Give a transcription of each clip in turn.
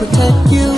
protect you.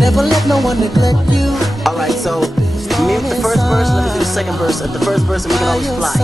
Never let no one neglect you. Alright, so mute the first verse, let me do the second verse. At the first verse, we can always fly.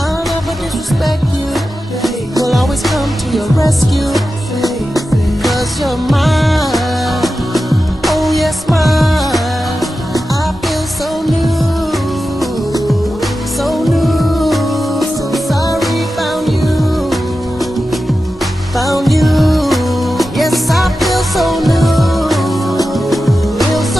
I'll never disrespect you. Will always come to your rescue. Cause you're mine.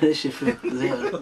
This shit feel good.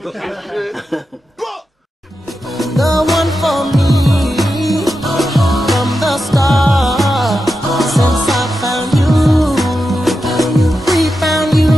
The one for me from the start. Since I found you, we found you.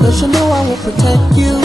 Cause you know I will protect you.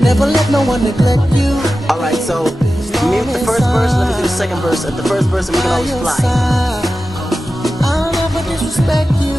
Never let no one neglect you. Alright, so the first verse, let me do the second verse. At the first verse, we can always fly. I'll never disrespect you.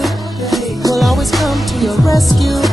Will always come to your rescue.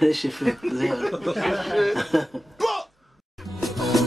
This shit feel good.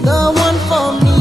The one for me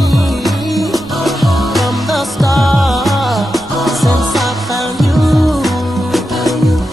from the start. Since I found you,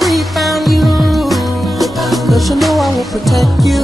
we found you. Know I will protect you.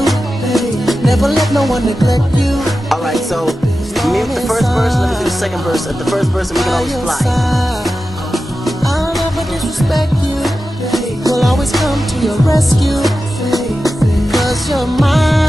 Never let no one neglect you. Alright, so mute the first verse, let me do the second verse. At the first verse, we can always fly. I'll never disrespect you. Will always come to your rescue. Cause you're